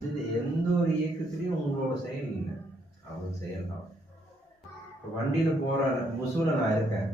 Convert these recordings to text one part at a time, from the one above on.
இது எந்த ஒரு இயக்கத்திலையும் உங்களோட செயல் இல்லை. அவர் செயல் தான். இப்போ வண்டியில் போகிற முசுவில் நான் இருக்கேன்.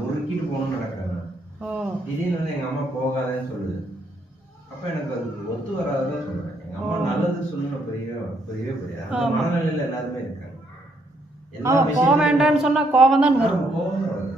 முறுக்கிட்டு போகணும்னு நடக்கிறேன் நான். திடீர்னு வந்து எங்கள் அம்மா போகாதேன்னு சொல்லுது. அப்போ எனக்கு அது ஒத்து வராதுன்னு சொல்கிறேன் எங்கள் அம்மா நல்லது சொல்லணும் புரிய புரியவே புரியாது. அந்த மனநிலையில் எல்லாருமே இருக்காங்க. போக வேண்டாம்னு கோபம் தான் வரும். வருது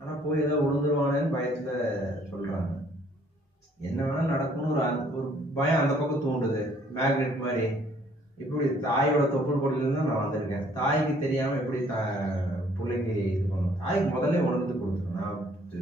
ஆனால் போய் ஏதோ விழுந்துருவானேன்னு பயத்தில் சொல்கிறாங்க என்ன வேணால் நடக்கும்னு ஒரு ஒரு பயம் அந்த பக்கம் தூண்டுது மேக்னெட் மாதிரி. இப்படி தாயோட தொப்புள் கொடியில தான் நான் வந்திருக்கேன். தாய்க்கு தெரியாமல் எப்படி தா பிள்ளைக்கு இது பண்ணணும்? தாய்க்கு முதல்ல உணர்ந்து கொடுத்துரும். நான்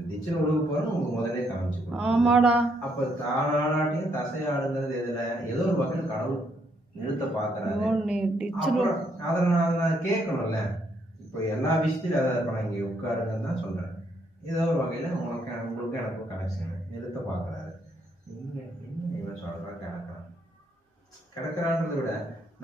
டிச்சில் ஒழுங்கு போகிறேன்னு உங்களுக்கு முதல்ல காமிச்சு. ஆமாடா. அப்போ தானாட்டியும் தசையாடுங்கிறது எதில்? ஏதோ ஒரு வகையில் கடவுள் நிறுத்த பார்க்குறாரு. அதை நான் அதை நான் கேட்கணும்ல. இப்போ எல்லா விஷயத்திலும் அதை இப்போ நான் இங்கே உட்காருங்கன்னு தான் சொல்கிறேன் ஏதோ ஒரு வகையில் உங்களுக்கு உங்களுக்கு எனக்கும் கனெக்ஷன் நிறுத்த பார்க்குறாரு என்ன என்ன இவன் சொல்கிறான் கிடக்கிறான் கிடக்கிறான்றதை விட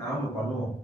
நாம் பண்ணுவோம்.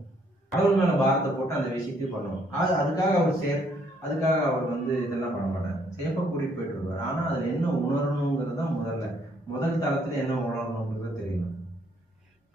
கடவுள் மேலே பாரத்தை போட்டு அந்த விஷயத்தையும் பண்ணுவோம் அது அதுக்காக அவர் சேர் அதுக்காக அவர் வந்து இதெல்லாம் பண்ண மாட்டார். சேஃபாக கூட்டிகிட்டு போயிட்டு வருவார். ஆனால் அதில் என்ன உணரணுங்கிறது தான் முதல்ல. முதல் தளத்தில் என்ன உணரணுங்கிறது தெரியணும்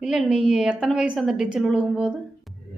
இல்லை நீ எத்தனை வயசு அந்த டிச்சில் விழுகும்போது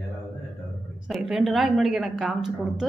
ஏழாவது எட்டாவது சரி ரெண்டு நாளைக்கு முன்னாடி எனக்கு காமிச்சு கொடுத்து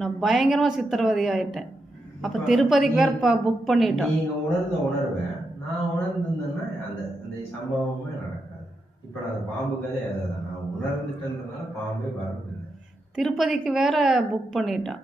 நான் பயங்கரமாக சித்திரவதை ஆயிட்டேன். அப்போ திருப்பதிக்கு வேறு இப்போ புக் பண்ணிட்டோம். நீங்க உணர்ந்த உணர்வை நான் உணர்ந்திருந்தேன்னா அந்த அந்த சம்பவமே அந்த பாம்பு கதை அதுதான் நான் உணர்ந்துட்டேன்றதுனால பாம்பே வரதில்லை. திருப்பதிக்கு வேற புக் பண்ணிட்டான்.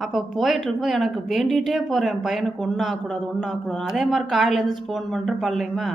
அப்போ போயிட்டு இருக்கும்போது எனக்கு வேண்டிகிட்டே போகிறேன் என் பையனுக்கு ஒன்றும் ஆகக்கூடாது ஒன்றும் ஆகக்கூடாது அதே மாதிரி காலையில் எழுந்திரிச்சு ஃபோன் பண்ணுற பள்ளியுமா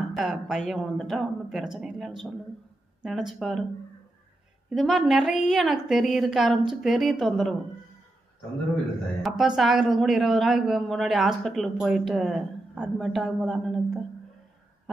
பையன் விழுந்துட்டா ஒன்றும் பிரச்சனை இல்லைன்னு சொல்லுது. நினச்சி பாரு. இது மாதிரி நிறைய எனக்கு தெரிய இருக்க ஆரம்பிச்சு பெரிய தொந்தரவு. தொந்தரவு இல்லை அப்பா சாகிறது கூட இருபது நாளைக்கு முன்னாடி ஹாஸ்பிட்டலுக்கு போயிட்டு அட்மிட் ஆகும்போது அண்ணனுக்கு. தான்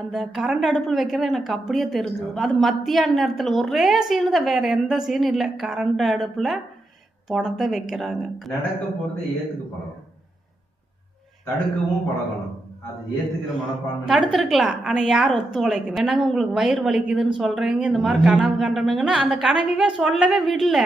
அந்த கரண்ட் அடுப்பில் வைக்கிறது எனக்கு அப்படியே தெரிஞ்சது அது மத்தியான நேரத்தில் ஒரே சீனு தான் வேறு எந்த சீனும் இல்லை. கரண்ட் அடுப்பில் பணத்தை வைக்கிறாங்க. நடக்க போறதை ஏத்துக்க பழகணும். தடுக்கவும் பழகணும். அது ஏத்துக்கிற மனப்பான்மை தடுத்துருக்கலாம் ஆனால் யார் ஒத்துழைக்கணும் என்னங்க உங்களுக்கு வயிறு வலிக்குதுன்னு சொல்கிறீங்க இந்த மாதிரி கனவு கண்டனுங்கன்னா அந்த கனவையே சொல்லவே விடல.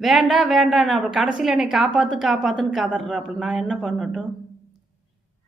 வேண்டாம் வேண்டாம் அப்படி கடைசியில் என்னை காப்பாற்று காப்பாற்றுன்னு கதறாப்புல நான் என்ன பண்ணட்டும்?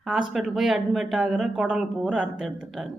ஹாஸ்பிட்டல் போய் அட்மிட் ஆகுறேன் குடல் பூரா அறுத்து எடுத்துட்டாங்க.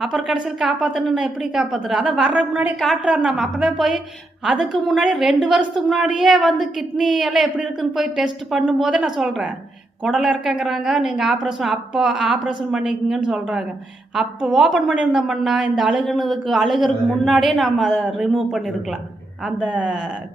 அப்புறம் கடைசியில் காப்பாற்றணும் நான் எப்படி காப்பாற்றுறேன் அதை வர்றதுக்கு முன்னாடியே காட்டுறாரு நம்ம. அப்போவே போய் அதுக்கு முன்னாடி ரெண்டு வருஷத்துக்கு முன்னாடியே வந்து கிட்னி எல்லாம் எப்படி இருக்குன்னு போய் டெஸ்ட் பண்ணும்போதே நான் சொல்கிறேன் குடல் இறக்கங்கிறாங்க நீங்கள் ஆப்ரேஷன் அப்போ ஆப்ரேஷன் பண்ணிக்கங்கன்னு சொல்கிறாங்க அப்போ ஓப்பன் பண்ணியிருந்தோம்னா இந்த அழுகுனதுக்கு அழுகிறதுக்கு முன்னாடியே நாம் அதை ரிமூவ் பண்ணியிருக்கலாம் அந்த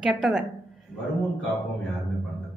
கெட்டதை. வருமுன் காப்போம் யாருமே பண்றது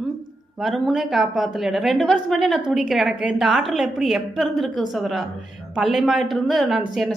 ம்? வருமுனே காப்பாற்றல ரெண்டு வருஷம் முன்னாடி நான் துடிக்கிறேன். எனக்கு இந்த ஆற்றல் எப்படி எப்போ இருந்துருக்கு சோதரா? சதுரா நான் என்ன சின்ன